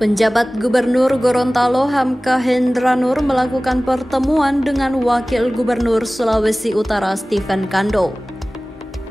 Penjabat Gubernur Gorontalo Hamka Hendranur melakukan pertemuan dengan Wakil Gubernur Sulawesi Utara Stephen Kando.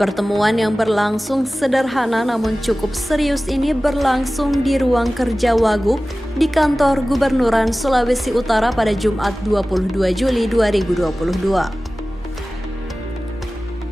Pertemuan yang berlangsung sederhana namun cukup serius ini berlangsung di ruang kerja Wagub di kantor Gubernuran Sulawesi Utara pada Jumat 22 Juli 2022.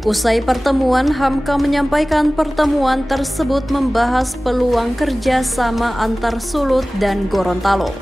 Usai pertemuan, Hamka menyampaikan pertemuan tersebut membahas peluang kerja sama antar Sulut dan Gorontalo.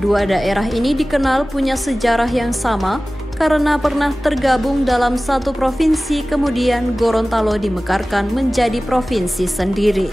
Dua daerah ini dikenal punya sejarah yang sama karena pernah tergabung dalam satu provinsi kemudian Gorontalo dimekarkan menjadi provinsi sendiri.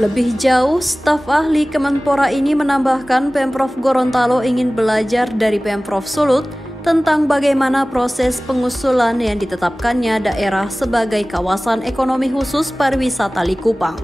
Lebih jauh, staf ahli Kemenpora ini menambahkan Pemprov Gorontalo ingin belajar dari Pemprov Sulut tentang bagaimana proses pengusulan yang ditetapkannya daerah sebagai kawasan ekonomi khusus pariwisata Likupang.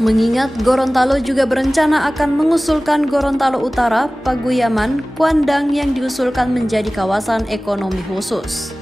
Mengingat Gorontalo juga berencana akan mengusulkan Gorontalo Utara, Paguyaman, Kuandang yang diusulkan menjadi kawasan ekonomi khusus.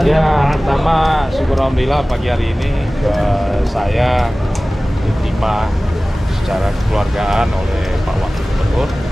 Ya, pertama syukur Alhamdulillah pagi hari ini uh, saya diterima secara kekeluargaan oleh Pak Wakil Gubernur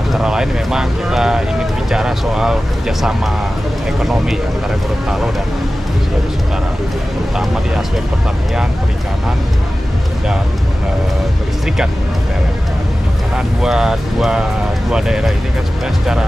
antara lain memang kita ingin bicara soal kerjasama ekonomi antara Gorontalo dan Sulawesi Utara, terutama di aspek pertanian, perikanan, dan e, kelistrikan. Karena dua, dua, dua daerah ini kan sebenarnya secara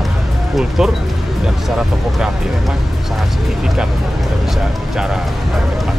kultur dan secara topografi memang sangat signifikan untuk kita bisa bicara ke depan.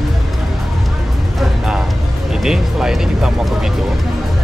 Nah, ini setelah ini kita mau ke Bitung.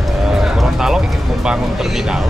E, Gorontalo ingin membangun terminal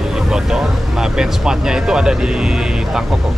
di Limboto. Nah, benchmarknya itu ada di Tangkoko.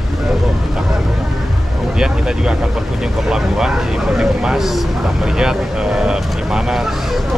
Kemudian kita juga akan berkunjung ke pelabuhan di Peti Kemas, kita melihat eh, bagaimana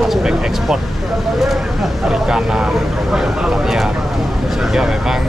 aspek ekspor perikanan, pertanian, sehingga memang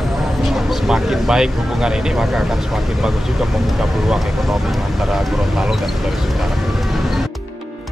semakin baik hubungan ini maka akan semakin bagus juga membuka peluang ekonomi antara Gorontalo dan Sulawesi Utara.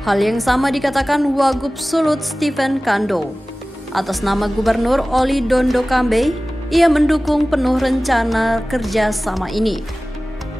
Hal yang sama dikatakan Wagub Sulut Stephen Kando. Atas nama Gubernur Oli Dondo Kambe, ia mendukung penuh rencana kerja sama ini.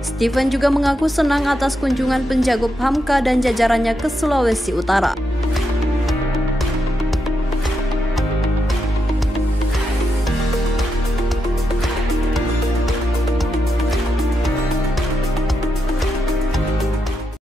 Stephen juga mengaku senang atas kunjungan penjago Hamka dan jajarannya ke Sulawesi Utara.